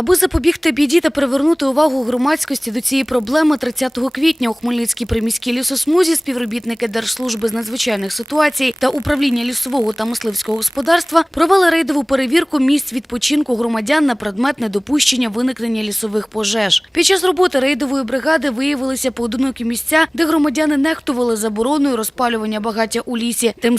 Аби запобігти біді та привернути увагу громадськості до цієї проблеми 30 квітня у Хмельницькій приміській лісосмузі співробітники Держслужби з надзвичайних ситуацій та управління лісового та мисливського господарства провели рейдову перевірку місць відпочинку громадян на предмет недопущення виникнення лісових пожеж. Під час роботи рейдової бригади виявилися поодинокі місця, де громадяни нехтували забороною розпалювання багаття у лісі, тим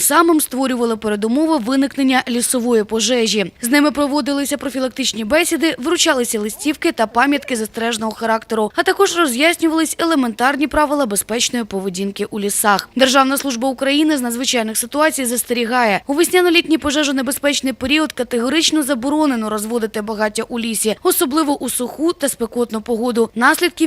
самим створювали передумови виникнення лісової пожежі. З ними проводилися профілактичні бесіди, вручалися листівки та пам'ятки застережного характеру, а також роз'яснювались елементарні правила безпечної поведінки у лісах. Державна служба України з надзвичайних ситуацій застерігає у весняно-літній пожежонебезпечний період категорично заборонено розводити багаття у лісі, особливо у суху та спекотну погоду. Наслідки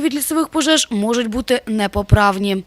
від лісових пожеж можуть бути непоправні.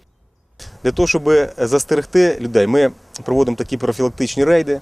Для того, щоб застерегти людей, ми проводимо такі профілактичні рейди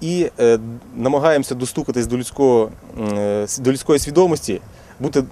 і е, намагаємося достукатись до, людського, е, до людської свідомості, бути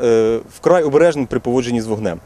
е, вкрай обережним при поводженні з вогнем.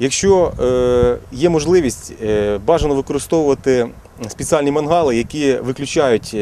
Якщо є можливість, бажано використовувати спеціальні мангали, які виключають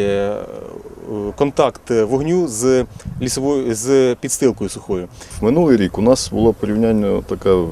контакт вогню з лісовою з підстилкою сухою. Минулий рік у нас була порівняння така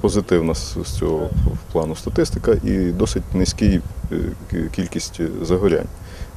позитивна з цього плану статистика і досить низький е, кількість загорянь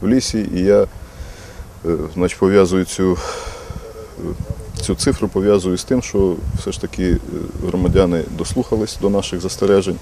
в лісі. І я е, значить, пов'язую цю, е, цю цифру пов'язую з тим, що все ж таки громадяни дослухались до наших застережень.